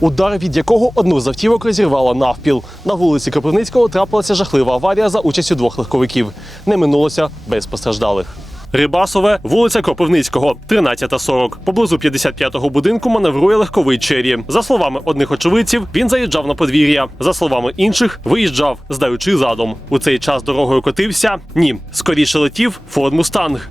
удар від якого одну з автівок розірвало навпіл. На вулиці Кропивницького трапилася жахлива аварія за участю двох легковиків. Не минулося без постраждалих. Рибасове, вулиця Кропивницького, 13.40. Поблизу 55-го будинку маневрує легковий чері. За словами одних очевидців, він заїжджав на подвір'я. За словами інших, виїжджав, здаючи задом. У цей час дорогою котився. Ні, скоріше летів Форд Мустанг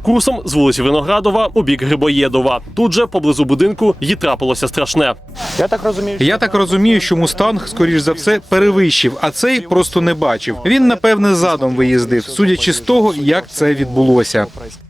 курсом з вулиці Виноградова у бік Грибоєдова. Тут же поблизу будинку їй трапилося страшне. Я так розумію, Я так розумію, що мустанг, скоріш за все, перевищив, а цей просто не бачив. Він напевне задом виїздив, судячи з того, як це відбулося.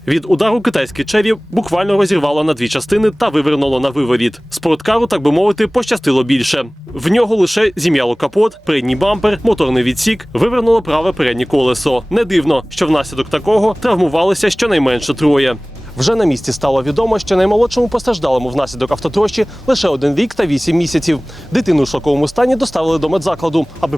Від удару китайський чері буквально розірвало на дві частини та вивернуло на виворіт. Спорткару, так би мовити, пощастило більше. В нього лише зім'яло капот, передній бампер, моторний відсік, вивернуло праве переднє колесо. Не дивно, що внаслідок такого травмувалися щонайменше троє. Вже на місці стало відомо, що наймолодшому постраждалому внаслідок автотрощі лише один рік та вісім місяців. Дитину в шоковому стані доставили до медзакладу, аби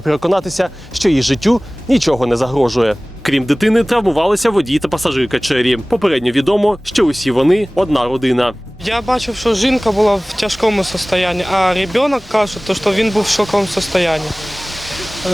переконатися, що її життю нічого не загрожує. Крім дитини, травмувалися водій та пасажирка Чері. Попередньо відомо, що усі вони одна родина. Я бачив, що жінка була в тяжкому стані, а дитина каже, що він був в шоковому стані.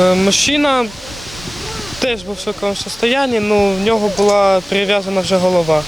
Е, Мужчина теж був в шоковому стані, але в нього була прив'язана вже голова.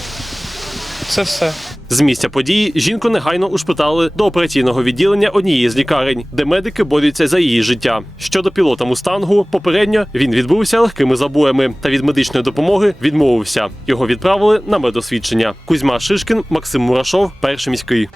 Це все. З місця події жінку негайно ушпитали до операційного відділення однієї з лікарень, де медики борються за її життя. Щодо пілота мустангу, попередньо він відбувся легкими забоями та від медичної допомоги відмовився. Його відправили на медосвідчення. Кузьма Шишкін, Максим Мурашов, перший міський.